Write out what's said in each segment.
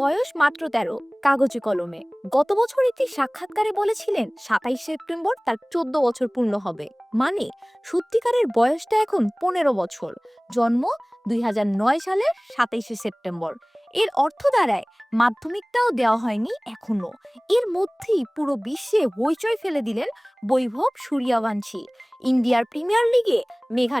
বয়স মাত্র তেরো, কাগজে কলমে। গত বছর একটি সাক্ষাৎকারে বলেছিলেন, সাতাইশ সেপ্টেম্বর তার চোদ্দ বছর পূর্ণ হবে। মানে সত্যিকারের বয়সটা এখন পনেরো বছর। জন্ম দুই হাজার নয় সালের সাতাইশে সেপ্টেম্বর। এর অর্থ দাঁড়ায়, মাধ্যমিকটাও দেওয়া হয়নি এখনও। এর মধ্যেই পুরো বিশ্বে হইচই ফেলে দিলেন বৈভব সূর্যবংশী। ইন্ডিয়ার প্রিমিয়ার লিগে মেঘা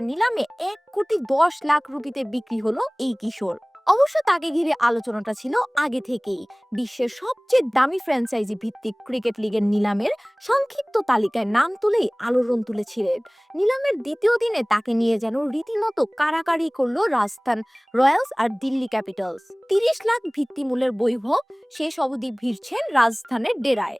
নিলামে এক কোটি দশ লাখ রুপিতে বিক্রি হলো এই কিশোর। অবশ্য তাকে ঘিরে আলোচনাটা ছিল আগে থেকেই। বিশ্বের সবচেয়ে দামি ফ্র্যাঞ্চাইজি ভিত্তিক ক্রিকেট লিগের নিলামের সংক্ষিপ্ত তালিকায় নাম তুলেই আলোড়ন তুলেছিলেন। নিলামের দ্বিতীয় দিনে তাকে নিয়ে যেন রীতিমতো কারাকারি করল রাজস্থান রয়্যালস আর দিল্লি ক্যাপিটালস। তিরিশ লাখ ভিত্তিমূলের বৈভব শেষ অবধি ভিড়ছেন রাজস্থানের ডেরায়।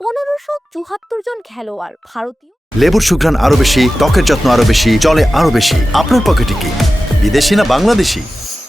পনেরোশো চুহাত্তর জন খেলোয়াড়, ভারতীয়। লেবুর সুঘ্রাণ আরও বেশি, ত্বকের যত্ন আরও বেশি চলে আরও বেশি। আপনার পকেটে কি বিদেশি না বাংলাদেশি?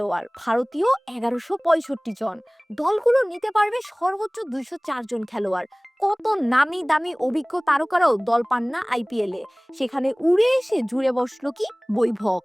খেলোয়াড় ভারতীয় এগারোশো পঁয়ষট্টি জন। দলগুলো নিতে পারবে সর্বোচ্চ দুইশো চার জন খেলোয়াড়। কত নামি দামি অভিজ্ঞ তারকারাও দল পান না আইপিএলে সেখানে উড়ে এসে জুড়ে বসল কি? বৈভব।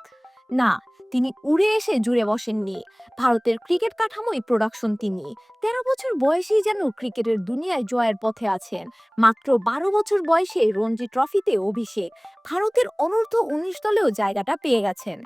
না, তিনি উড়ে এসে জুড়ে বসেননি। ভারতের ক্রিকেট কাঠামোই প্রোডাকশন তিনি। তেরো বছর বয়সেই যেন ক্রিকেটের দুনিয়ায় জয়ের পথে আছেন। মাত্র বারো বছর বয়সে রঞ্জি ট্রফিতে অভিষেক। ভারতের অনূর্ধ্ব উনিশ দলেও জায়গাটা পেয়ে গেছেন।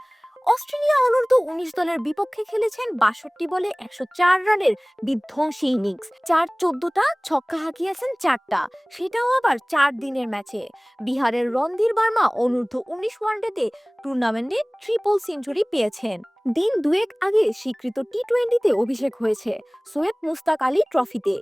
অস্ট্রেলিয়া অনূর্ধ্ব উনিশ দলের বিপক্ষে খেলেছেন বাষট্টি বলে একশো চার রানের বিধ্বংসী ইনিংস। চার চোদ্দটা ছক্কা হাঁকিয়েছেন চারটা, সেটাও আবার চার দিনের ম্যাচে। বিহারের রণধীর বার্মা অনূর্ধ্ব উনিশ ওয়ানডেতে টুর্নামেন্টে ট্রিপল সেঞ্চুরি পেয়েছেন। দিন দুয়েক আগে স্বীকৃত টি টোয়েন্টিতে অভিষেক হয়েছে সৈয়দ মুস্তাক আলী ট্রফিতে।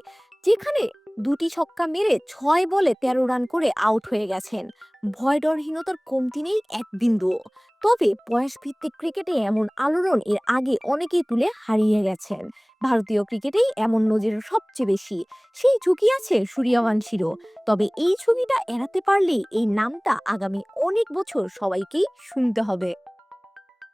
যেখানে দুটি ছক্কা মেরে ছয় বলে তেরো রান করে আউট হয়ে গেছেন। ভয় ডরহীনতার কমতি নেই এক বিন্দুও তবে বয়স ভিত্তিক ক্রিকেটে এমন আলোড়ন এর আগে অনেকেই তুলে হারিয়ে গেছেন। ভারতীয় ক্রিকেটেই এমন নজির সবচেয়ে বেশি। সেই ঝুঁকি আছে সূর্যবংশীরও তবে এই ঝুঁকিটা এড়াতে পারলেই এই নামটা আগামী অনেক বছর সবাইকেই শুনতে হবে।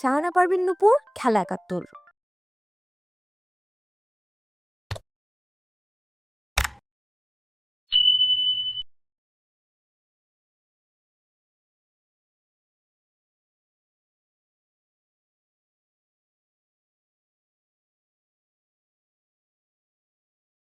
শাহানা পারভিন নুপুর, খেলা একাত্তর।